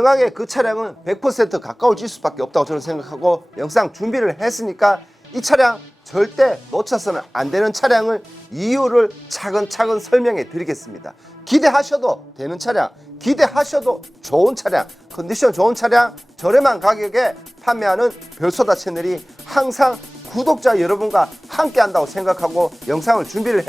분명하게 그 차량은 100% 가까워질 수밖에 없다고 저는 생각하고 영상 준비를 했으니까 이 차량 절대 놓쳐서는 안 되는 차량을 이유를 차근차근 설명해 드리겠습니다. 기대하셔도 되는 차량, 기대하셔도 좋은 차량, 컨디션 좋은 차량, 저렴한 가격에 판매하는 별소다 채널이 항상 구독자 여러분과 함께 한다고 생각하고 영상을 준비를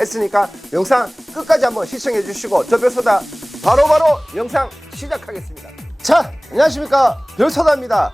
했으니까 영상 끝까지 한번 시청해 주시고 저 별소다 바로바로 영상 시작하겠습니다. 자, 안녕하십니까. 별소다입니다.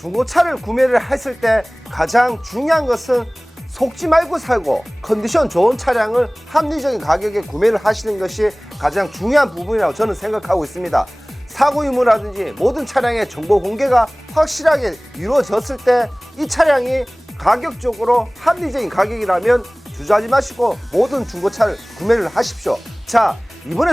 중고차를 구매를 했을 때 가장 중요한 것은 속지 말고 살고 컨디션 좋은 차량을 합리적인 가격에 구매를 하시는 것이 가장 중요한 부분이라고 저는 생각하고 있습니다. 사고 유무라든지 모든 차량의 정보 공개가 확실하게 이루어졌을 때 이 차량이 가격적으로 합리적인 가격이라면 주저하지 마시고 모든 중고차를 구매를 하십시오. 자, 이번에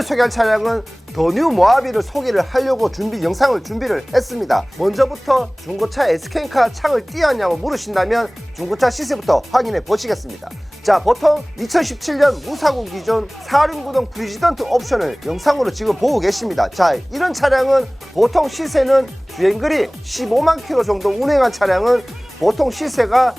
소개할 차량은 더뉴 모하비를 소개를 하려고 준비 영상을 준비를 했습니다. 먼저부터 중고차 SK카 창을 띄었냐고 물으신다면 중고차 시세부터 확인해 보시겠습니다. 자, 보통 2017년 무사고 기준 4륜구동 프리지던트 옵션을 영상으로 지금 보고 계십니다. 자, 이런 차량은 보통 시세는 주행거리 15만 킬로 정도 운행한 차량은 보통 시세가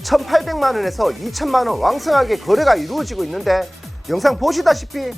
1,800만 원에서 2천만 원 왕성하게 거래가 이루어지고 있는데 영상 보시다시피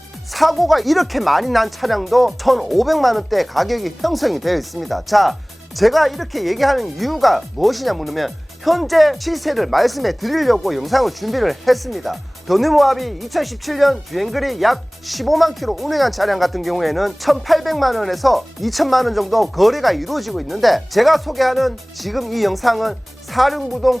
사고가 이렇게 많이 난 차량도 1,500만 원대 가격이 형성이 되어 있습니다. 자, 제가 이렇게 얘기하는 이유가 무엇이냐 물으면 현재 시세를 말씀해 드리려고 영상을 준비를 했습니다. 더뉴모합이 2017년 주행거리 약 15만 킬로 운행한 차량 같은 경우에는 1,800만 원에서 2천만 원 정도 거래가 이루어지고 있는데 제가 소개하는 지금 이 영상은 사륜구동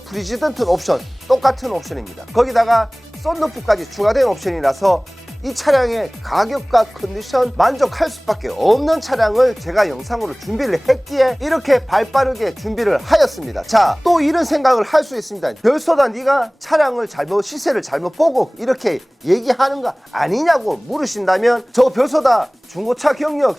프리지던트 옵션 똑같은 옵션입니다. 거기다가 썬루프까지 추가된 옵션이라서 이 차량의 가격과 컨디션 만족할 수밖에 없는 차량을 제가 영상으로 준비를 했기에 이렇게 발빠르게 준비를 하였습니다. 자, 또 이런 생각을 할 수 있습니다. 별소다 네가 차량을 잘못 시세를 잘못 보고 이렇게 얘기하는 거 아니냐고 물으신다면 저 별소다 중고차 경력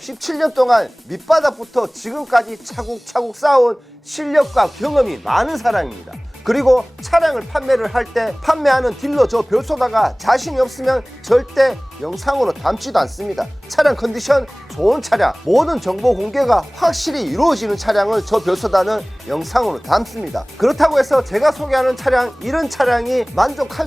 17년 동안 밑바닥부터 지금까지 차곡차곡 쌓아온 실력과 경험이 많은 사람입니다. 그리고 차량을 판매를 할 때 판매하는 딜러 저 별소다가 자신이 없으면 절대 영상으로 담지도 않습니다. 차량 컨디션 좋은 차량, 모든 정보 공개가 확실히 이루어지는 차량을 저 별소다는 영상으로 담습니다. 그렇다고 해서 제가 소개하는 차량, 이런 차량이 만족할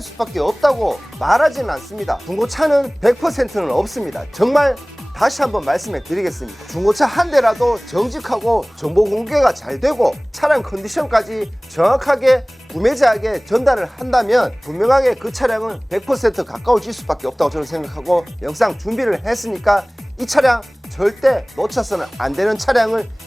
수밖에 없다고 말하지는 않습니다. 중고차는 100%는 없습니다. 정말 다시 한번 말씀해 드리겠습니다. 중고차 한 대라도 정직하고 정보 공개가 잘 되고 차량 컨디션까지 정확하게 구매자에게 전달을 한다면 분명하게 그 차량은 100% 가까워질 수밖에 없다고 저는 생각하고 영상 준비를 했으니까 이 차량 절대 놓쳐서는 안 되는 차량을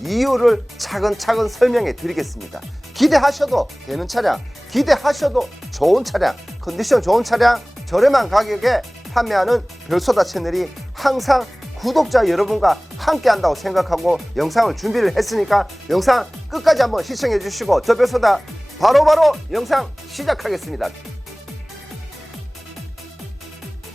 이유를 차근차근 설명해 드리겠습니다. 기대하셔도 되는 차량, 기대하셔도 좋은 차량, 컨디션 좋은 차량, 저렴한 가격에 판매하는 별소다 채널이 항상 구독자 여러분과 함께 한다고 생각하고 영상을 준비를 했으니까 영상 끝까지 한번 시청해 주시고 저 별소다 바로바로 영상 시작하겠습니다.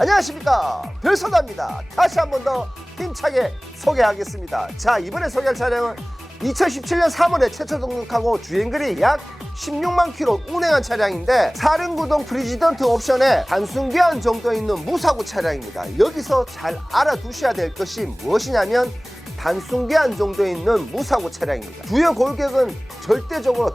안녕하십니까. 별소다입니다. 다시 한 번 더 힘차게 소개하겠습니다. 자, 이번에 소개할 차량은 2017년 3월에 최초 등록하고 주행거리 약 16만 킬로 운행한 차량인데 사륜구동 프리지던트 옵션에 단순 교환 정도 있는 무사고 차량입니다. 여기서 잘 알아두셔야 될 것이 무엇이냐면 단순 교환 정도 있는 무사고 차량입니다. 주요 골격은 절대적으로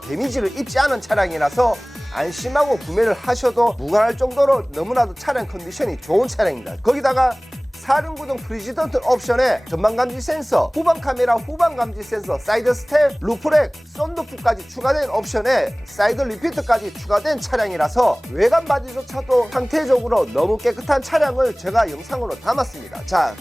데미지를 입지 않은 차량이라서 안심하고 구매를 하셔도 무관할 정도로 너무나도 차량 컨디션이 좋은 차량입니다. 거기다가 사륜구동 프리지던트 옵션에 전방감지 센서, 후방 카메라 후방 감지 센서, 사이드 스텝, 루프렉, 썬루프까지 추가된 옵션에 사이드 리피트까지 추가된 차량이라서 외관 바디조차도 상태적으로 너무 깨끗한 차량을 제가 영상으로 담았습니다. 자,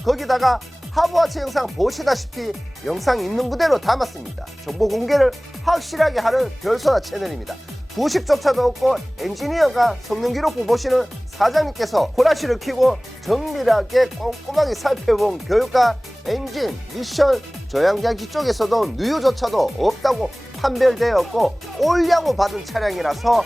거기다가 하부 하체 영상 보시다시피 영상 있는 그대로 담았습니다. 정보 공개를 확실하게 하는 별소다 채널입니다. 부식조차도 없고 엔지니어가 성능 기록부 보시는 사장님께서 호라시를 켜고 정밀하게 꼼꼼하게 살펴본 결과 엔진, 미션, 조향장치 쪽에서도 누유조차도 없다고 판별되었고 올량을 받은 차량이라서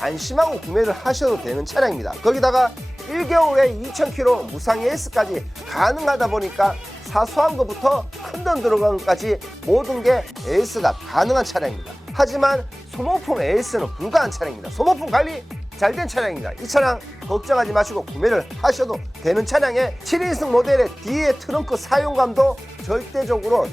안심하고 구매를 하셔도 되는 차량입니다. 거기다가 1개월에 2,000km 무상 AS까지 가능하다 보니까 사소한 것부터 큰 돈 들어간 것까지 모든 게 AS가 가능한 차량입니다. 하지만 소모품 AS는 불가한 차량입니다. 소모품 관리 잘 된 차량입니다. 이 차량 걱정하지 마시고 구매를 하셔도 되는 차량에 7인승 모델의 뒤에 트렁크 사용감도 절대적으로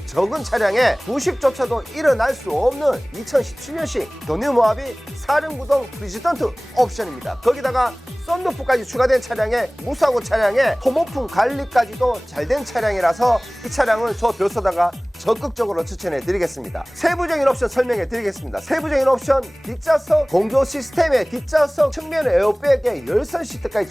적은 차량에 부식조차도 일어날 수 없는 2017년식 도뉴 모하비 사륜구동 프리지던트 옵션입니다. 거기다가 썬루프까지 추가된 차량에 무사고 차량에 소모품 관리까지도 잘 된 차량이라서 이 차량을 저 별소다가 적극적으로 추천해 드리겠습니다. 세부적인 옵션 설명해 드리겠습니다. 세부적인 옵션 뒷좌석 공조 시스템에 뒷좌석 측면 에어백에 열선 시트까지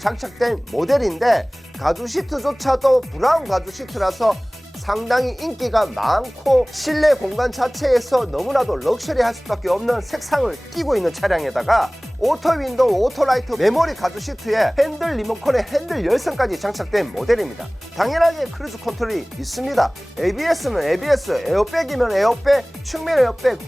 장착된 모델인데 가죽 시트조차도 브라운 가죽 시트라서 상당히 인기가 많고 실내 공간 자체에서 너무나도 럭셔리할 수밖에 없는 색상을 띄고 있는 차량에다가 오토 윈도우, 오토 라이트, 메모리 가죽 시트에 핸들 리모컨에 핸들 열선까지 장착된 모델입니다. 당연하게 크루즈 컨트롤이 있습니다. ABS는 ABS, 에어백이면 에어백, 측면 에어백,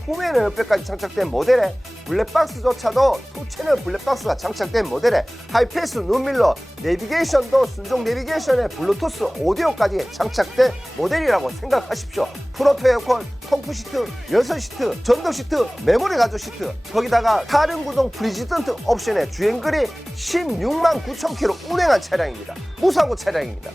후면 에어백까지 장착된 모델에 블랙박스조차도 투 채널 블랙박스가 장착된 모델에 하이패스 눈밀러, 내비게이션도 순정 내비게이션에 블루투스 오디오까지 장착된 모델이라고 생각하십시오. 프로토 에어컨, 통풍 시트, 열선 시트, 전동 시트, 메모리 가죽 시트, 거기다가 타륜 구동 프리지던트 옵션에 주행거리 16만 9천 킬로 운행한 차량입니다. 무사고 차량입니다.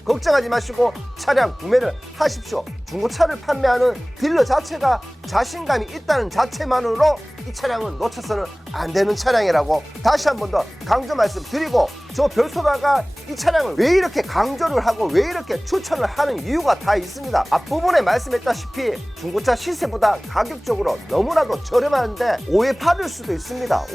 걱정하지 마시고 차량 구매를 하십시오. 중고차를 판매하는 딜러 자체가 자신감이 있다는 자체만으로 이 차량은 놓 쳐서는 안 되는 차량이라고 다시 한 번 더 강조 말씀드리고 저 별소다가 이 차량을 왜 이렇게 강조를 하고 왜 이렇게 추천을 하는 이유가 다 있습니다. 앞부분에 말씀했다시피 중고차 시세보다 가격적으로 너무나도 저렴한데 오해 받을 수도 있습니다.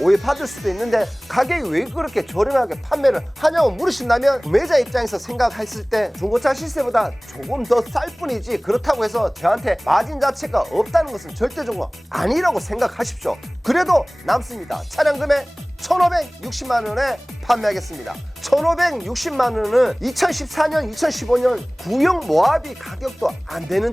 오해 받을 수도 있는데 가격이 왜 그렇게 저렴하게 판매를 하냐고 물으신다면 구매자 입장에서 생각했을 때 중고차 시세보다 조금 더 쌀 뿐이지 그렇다고 해서 저한테 마진 자체가 없다는 것은 절대적으로 아니라고 생각하십시오. 그래도 남습니다. 차량 금액 1,560만 원에 판매하겠습니다. 1,560만 원은 2014년, 2015년 구형 모하비 가격도 안 되는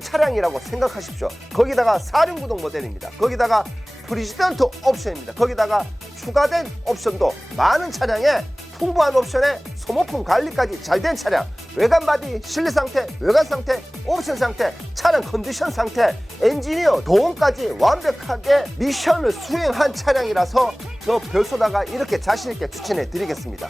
차량이라고 생각하십시오. 거기다가 사륜구동 모델입니다. 거기다가 프리지던트 옵션입니다. 거기다가 추가된 옵션도 많은 차량에 풍부한 옵션에 소모품 관리까지 잘 된 차량 외관 바디 실내 상태 외관 상태 옵션 상태 차량 컨디션 상태 엔지니어 도움까지 완벽하게 미션을 수행한 차량이라서 저 별소다가 이렇게 자신 있게 추천해 드리겠습니다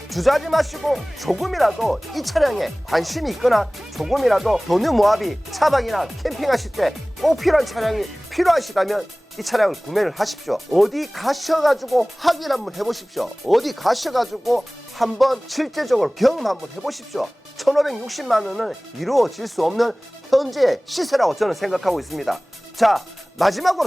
주저하지 마시고 조금이라도 이 차량에 관심이 있거나 조금이라도 도뉴 모하비 차박이나 캠핑하실 때 꼭 필요한 차량이 필요하시다면 이 차량을 구매를 하십시오. 어디 가셔가지고 확인 한번 해보십시오. 어디 가셔가지고 한번 실제적으로 경험 한번 해보십시오. 1,560만 원은 이루어질 수 없는 현재 시세라고 저는 생각하고 있습니다. 자, 마지막으로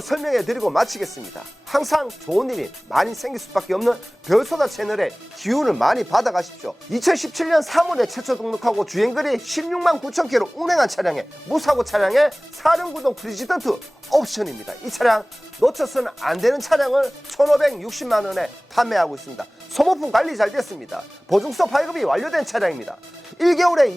설명해 드리고 마치겠습니다. 항상 좋은 일이 많이 생길 수밖에 없는 별소다 채널의 기운을 많이 받아가십시오. 2017년 3월에 최초 등록하고 주행거리 16만 9천 킬로 운행한 차량에 무사고 차량에 사륜구동 프리지던트 옵션입니다. 이 차량 놓쳐서는 안 되는 차량을 1,560만 원에 판매하고 있습니다. 소모품 관리 잘 됐습니다. 보증서 발급이 완료된 차량입니다. 1개월에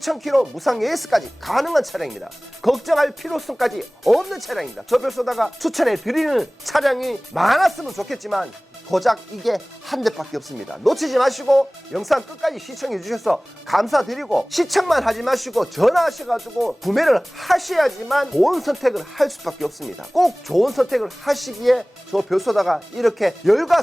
2,000km 무상 AS까지 가능한 차량입니다. 걱정할 필요성까지 없는 차량입니다. 저 별소다가 추천해 드리는 차량이 많 았으면 좋겠지만 고작 이게 한 대밖에 없습니다. 놓치지 마시고 영상 끝까지 시청해 주셔서 감사드리고 시청만 하지 마시고 전화하셔가지고 구매를 하셔야지만 좋은 선택을 할 수밖에 없습니다. 꼭 좋은 선택을 하시기에 저 별소다가 이렇게 열과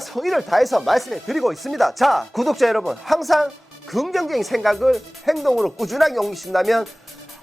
성의를 다해서 말씀해 드리고 있습니다. 자, 구독자 여러분 항상 긍정적인 생각을 행동으로 꾸준하게 옮기신다면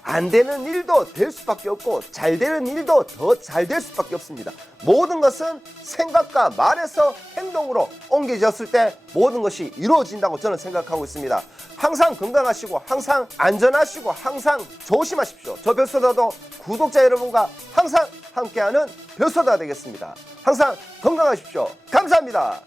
안 되는 일도 될 수밖에 없고 잘 되는 일도 더 잘 될 수밖에 없습니다. 모든 것은 생각과 말에서 행동으로 옮겨졌을 때 모든 것이 이루어진다고 저는 생각하고 있습니다. 항상 건강하시고 항상 안전하시고 항상 조심하십시오. 저 별소다도 구독자 여러분과 항상 함께하는 별소다 되겠습니다. 항상 건강하십시오. 감사합니다.